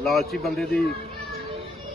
ਲਾਲਚੀ ਬੰਦੇ ਦੀ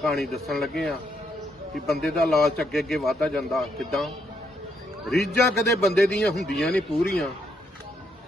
ਕਹਾਣੀ ਦੱਸਣ ਲੱਗੇ ਆ ਕਿ ਬੰਦੇ ਦਾ ਲਾਲਚ ਅੱਗੇ ਅੱਗੇ ਵਧਦਾ ਜਾਂਦਾ, ਕਿਦਾਂ? ਰੀਝਾਂ ਕਦੇ ਬੰਦੇ ਦੀਆਂ ਹੁੰਦੀਆਂ ਨਹੀਂ ਪੂਰੀਆਂ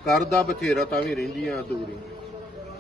ਕਰਦਾ ਬਥੇਰਾ ਤਾਂ ਵੀ ਰਹਿੰਦੀਆਂ ਅਧੂਰੀ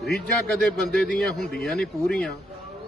ਰੀਝਾਂ ਕਦੇ ਬੰਦੇ ਦੀਆਂ ਹੁੰਦੀਆਂ ਨਹੀਂ ਪੂਰੀਆਂ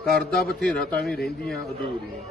ਕਰਦਾ ਬਥੇਰਾ ਤਾਂ ਵੀ ਰਹਿੰਦੀਆਂ ਅਧੂਰੀਆਂ।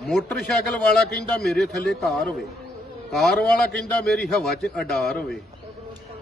ਮੋਟਰਸਾਈਕਲ ਵਾਲਾ ਕਹਿੰਦਾ ਮੇਰੇ ਥੱਲੇ ਕਾਰ ਹੋਵੇ, ਕਾਰ ਵਾਲਾ ਕਹਿੰਦਾ ਮੇਰੀ ਹਵਾ 'ਚ ਅਡਾਰ ਹੋਵੇ।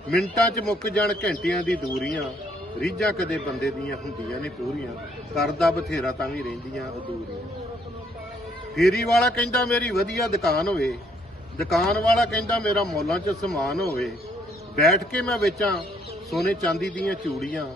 ਮਿੰਟਾਂ 'ਚ ਮੁੱਕ ਜਾਣ ਘੰਟਿਆਂ ਦੀ ਦੂਰੀਆਂ। ਰੀਝਾਂ ਕਦੇ ਬੰਦੇ ਦੀਆਂ ਹੁੰਦੀਆਂ ਨਹੀਂ ਪੂਰੀਆਂ, ਕਰਦਾ ਬਥੇਰਾ ਤਾਂ ਵੀ ਰਹਿੰਦੀਆਂ ਅਧੂਰੀਆਂ। ਫੇਰੀ ਵਾਲਾ ਕਹਿੰਦਾ ਮੇਰੀ ਵਧੀਆ ਦੁਕਾਨ ਹੋਵੇ, ਦੁਕਾਨ ਵਾਲਾ ਕਹਿੰਦਾ ਮੇਰਾ ਮੌਲਾਂ 'ਚ ਸਮਾਨ ਹੋਵੇ, ਬੈਠ ਕੇ ਮੈਂ ਵੇਚਾਂ ਸੋਨੇ ਚਾਂਦੀ ਦੀਆਂ ਚੂੜੀਆਂ।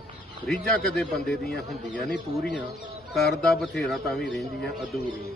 ਰੀਝਾਂ ਕਦੇ ਬੰਦੇ ਦੀਆਂ ਹੁੰਦੀਆਂ ਨਹੀਂ ਪੂਰੀਆਂ, ਕਰਦਾ ਬਥੇਰਾ ਤਾਂ ਵੀ ਰਹਿੰਦੀਆਂ ਅਧੂਰੀਆਂ।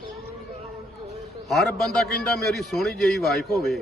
ਹਰ ਬੰਦਾ ਕਹਿੰਦਾ ਮੇਰੀ ਸੋਹਣੀ ਜਿਹੀ ਵਾਈਫ ਹੋਵੇ,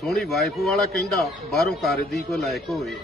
ਸੋਹਣੀ ਵਾਈਫ ਵਾਲਾ ਕਹਿੰਦਾ ਬਾਹਰੋਂ ਘਰ ਦੀ ਕੋ ਲਾਇਕ ਹੋਵੇ।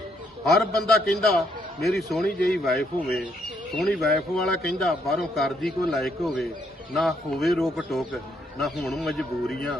ਹਰ ਬੰਦਾ ਕਹਿੰਦਾ ਮੇਰੀ ਸੋਹਣੀ ਜਿਹੀ ਵਾਈਫ ਹੋਵੇ, ਸੋਹਣੀ ਵਾਈਫ ਵਾਲਾ ਕਹਿੰਦਾ ਬਾਹਰੋਂ ਕਰਦੀ ਦੀ ਕੋ ਲਾਇਕ ਹੋਵੇ, ਨਾ ਹੋਵੇ ਰੋਕ ਟੋਕ, ਨਾ ਹੁਣ ਮਜਬੂਰੀਆਂ।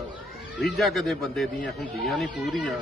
ਰੀਝਾਂ ਕਦੇ ਬੰਦੇ ਦੀਆਂ ਹੁੰਦੀਆਂ ਨਹੀਂ ਪੂਰੀਆਂ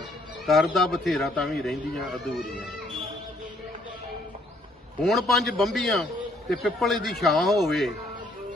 ਕਰਦਾ ਬਥੇਰਾ ਤਾਂ ਵੀ ਰਹਿੰਦੀਆਂ ਅਧੂਰੀਆਂ। ਹੁਣ ਪੰਜ ਬੰਬੀਆਂ ਤੇ ਪਿੱਪਲੇ ਦੀ ਛਾਂ ਹੋਵੇ,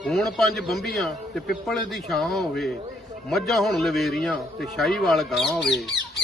ਹੁਣ ਪੰਜ ਬੰਬੀਆਂ ਤੇ ਪਿੱਪਲੇ ਦੀ ਛਾਂ ਹੋਵੇ, ਮੱਝਾਂ ਹੁਣ ਲਵੇਰੀਆਂ ਤੇ ਸ਼ਾਹੀਵਾਲ ਗਾਂ ਹੋਵੇ,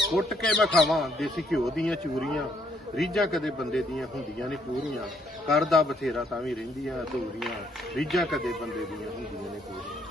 ਕੁੱਟ ਕੇ ਮੈਂ ਖਾਵਾਂ ਦੇਸੀ ਘਿਓ ਦੀਆਂ ਚੂਰੀਆਂ। ਰੀਝਾਂ ਕਦੇ ਬੰਦੇ ਦੀਆਂ ਹੁੰਦੀਆਂ ਨੇ ਪੂਰੀਆਂ ਕਰਦਾ ਬਥੇਰਾ ਤਾਂ ਵੀ ਰਹਿੰਦੀਆਂ ਅਧੂਰੀਆਂ, ਰੀਝਾਂ ਕਦੇ ਬੰਦੇ ਦੀਆਂ ਹੁੰਦੀਆਂ ਨੇ ਪੂਰੀਆਂ।